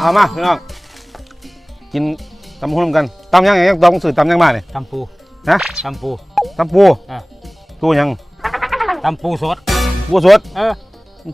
เอามาพี่น้องกินตำหุ้นกันตำยังไงยังต้องสื่อตำยังมาเนี่ย ตำปูฮะ ตำปู ตำปูอะตัวยังตำปูสด ปูสดเออ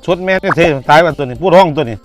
สดแม่เนี่ยเทตายว่าตัวนี้ปูท้องตัวนี้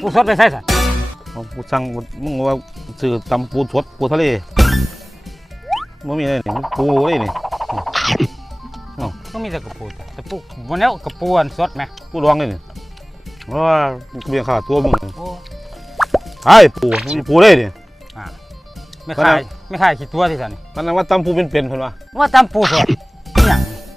ปูสดไปใส่สัเอาปูสั่งมึงว่าสื่อตำปูสดปูทะเลมันมีอะไรนี่มันปูเลยนี่ก็มีแต่กระปูจ้ะแต่ปูวันนี้กระปูอันสดไหมปูร้องเลยนี่ ว่าเบี้ยขาตัวมึงโอ้ไอ้ปูมันมีปูเลยนี่ไม่ขนาขาดยไม่ขายขี้ตัวที่สันมันนั้นว่าตำปูเป็นๆเพิ่นว่าว่าตำปูสดอหย่าง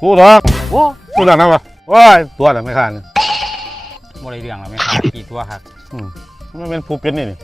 ปูท้องโอ้ปูหลังนะวะว้ายตัวน่ะไม่ขาดนี่บ่ได้เรื่องแล้วไม่ขายขี้ตัวครับมันเป็นปูเป็นนี่นี่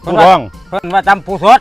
เพิ่ปูนว่าท้องเพิ่นว่าตำปูสด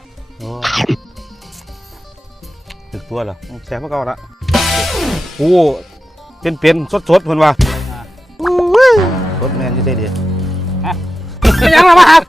ถึกตัวเหรอแสบเมื่อก่อนละปูเป็นเป็นสดสดๆเพิ่นว่า สดแมนที่ใจดีเป็นหยังล่ะมาครับ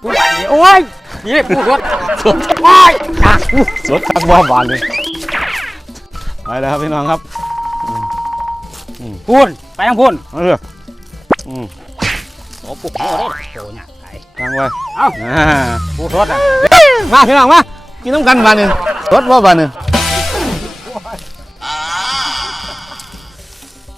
โอ้ยนี่ปูสดโอ้ยอะสดทักบ้าบานเลยไปแล้วครับพี่น้องครับพูนไปยังพูนเอาเถอะอืมโอ้ปูโอ้ได้โตเนี่ยไอ้ตั้งไว้เอ้าอ่าปูสดอะมาพี่น้องมากินน้ำกันบานหนึ่งสดว่าบานหนึ่ง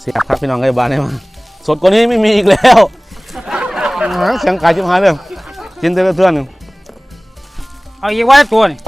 เสียบครับพี่น้องไอ้บานนี่มาสดกว่านี้ไม่มีอีกแล้ว อ่าเสียงไก่ชิบหายเลยกินแต่ละเทื่อหนึ่งเอาอีกไว้ตัวนี่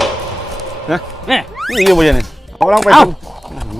นะนี่นี่อยู่บนนี่เอาลองไปเอ้า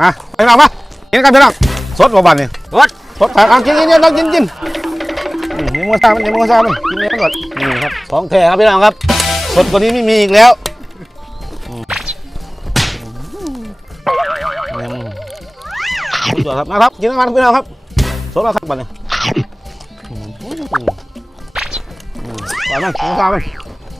มาไปน้องมากินกันพี่น้องสดว่าบานนี่สดสดถามกินกินกินกินกินอืมนี่มัวซามันนี่มัวซามันกินเนี้ยก่อนนี่ครับของแท้ครับพี่น้องครับ สดกว่านี้ไม่มีอีกแล้วอืมอืมสุดยอดครับนะครับกินน้ำมันพี่น้องครับสดแล้วครับบัดนี้อืมอืมอืม ปล่อยมันมัวซามัน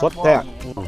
สดแท้อืม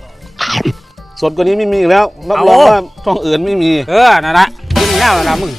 สดกว่านี้ไม่มีอีกแล้วรับรองว่าช่องอื่นไม่มี เออนั่นละกินแล้วนั่นละมึง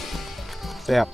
แซ่บ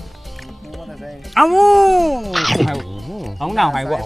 เอ้าเอาหน้าให้บ่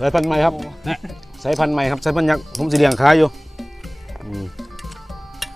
สายพันธุ์ใหม่ครับเนี่ยสายพันธุ์ใหม่ครับสายพันธุ์ยักษ์ผมสีเลี้ยงขายอยู่อืม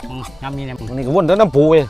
อืมน้ำมีเนี่ยอันนี้ก็วนเดินน้ำปูเว้ย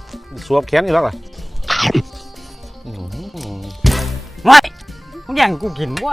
สวบแขนอยู่แล้วล่ะอืมไม่มึงแย่งกูกินบ่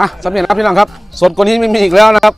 อะสำเร็จแล้วพี่น้องครับ สดกว่านี้ไม่มีอีกแล้วนะครับ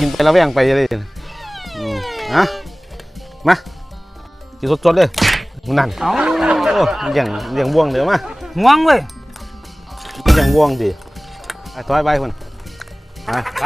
กินไปแล้วแว่งไปเลยอืมอะมากินสดๆเลยนั่นเอ้าโอ้อย่างอย่างบ่วงเดี๋ยวมาห่วงเว้ยอย่างบ่วงดิไอ้ถอยไปคนอะไป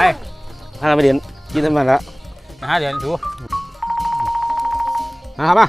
ถ้าเราไปเรียนกินทำไมละไปหาเดี๋ยวดูนะครับมา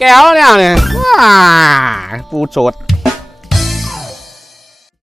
แก้วเนี่ยเนี่ยว้าปูสด